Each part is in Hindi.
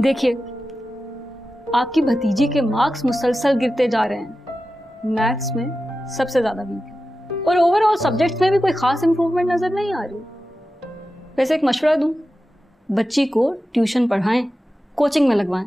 देखिए, आपकी भतीजी के मार्क्स मुसलसल गिरते जा रहे हैं। मैथ्स में सबसे ज़्यादा वीक और ओवरऑल सब्जेक्ट्स में भी कोई ख़ास इम्प्रूवमेंट नज़र नहीं आ रही। वैसे एक मशवरा दूँ, बच्ची को ट्यूशन पढ़ाएँ कोचिंग में लगवाएँ,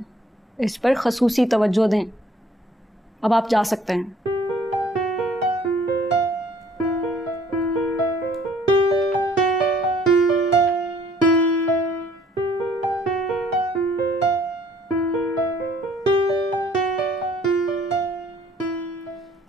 इस पर खसूसी तवज्जो दें। अब आप जा सकते हैं।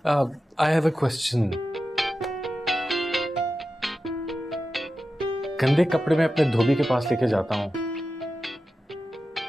Uh, I have a question. गंदे कपड़े में अपने धोबी के पास लेके जाता हूँ।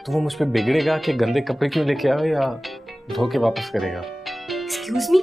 तो वो मुझ पे बिगड़ेगा कि गंदे कपड़े क्यों लेके आए या धो के वापस करेगा? एक्सक्यूज मी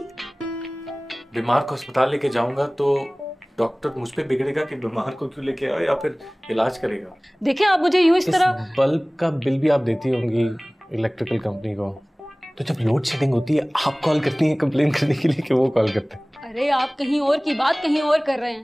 बीमार को अस्पताल लेके जाऊँगा तो डॉक्टर मुझ पर बिगड़ेगा कि बीमार को क्यों लेके आए या फिर इलाज करेगा? देखिए आप मुझे यूँ इस इस तरह बल्ब का बिल भी आप देती होंगी इलेक्ट्रिकल कंपनी को। तो जब लोड शेडिंग होती है आप कॉल करती हैं कंप्लेन करने के लिए कि वो कॉल करते हैं। अरे आप कहीं और की बात कहीं और कर रहे हैं।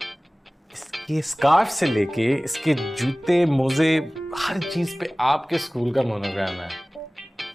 इसके स्कार्फ से लेके इसके जूते मोजे हर चीज़ पे आपके स्कूल का मोनोग्राम है।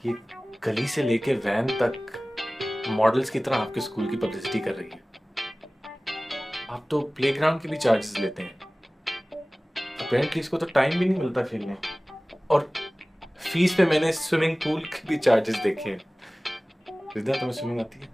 ये गली से लेके वैन तक मॉडल्स की तरह आपके स्कूल की पब्लिसिटी कर रही है। आप तो प्लेग्राउंड के भी चार्जेस लेते हैं। अपेरेंटली इसको तो टाइम भी नहीं मिलता खेलने। और फ़ीस पे मैंने स्विमिंग पूल के भी चार्जेस देखे हैं। रिदा तुम्हें स्विमिंग आती है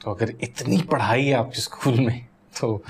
तो अगर इतनी पढ़ाई है आपके स्कूल में तो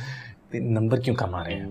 नंबर क्यों कम रहे हैं?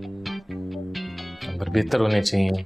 नंबर बेहतर होने चाहिए।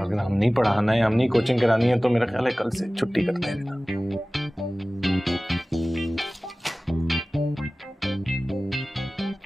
अगर हम नहीं पढ़ाना है, हम नहीं कोचिंग करानी है तो मेरा ख्याल है कल से छुट्टी करते हैं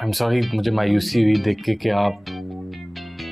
आई एम सॉरी मुझे मायूसी हुई देख के कि आप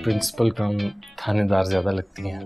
प्रिंसिपल कम थानेदार ज़्यादा लगती हैं।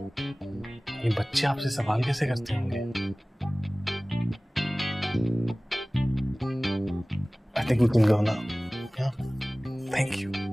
ये बच्चे आपसे सवाल कैसे करते होंगे? I think you can go thank you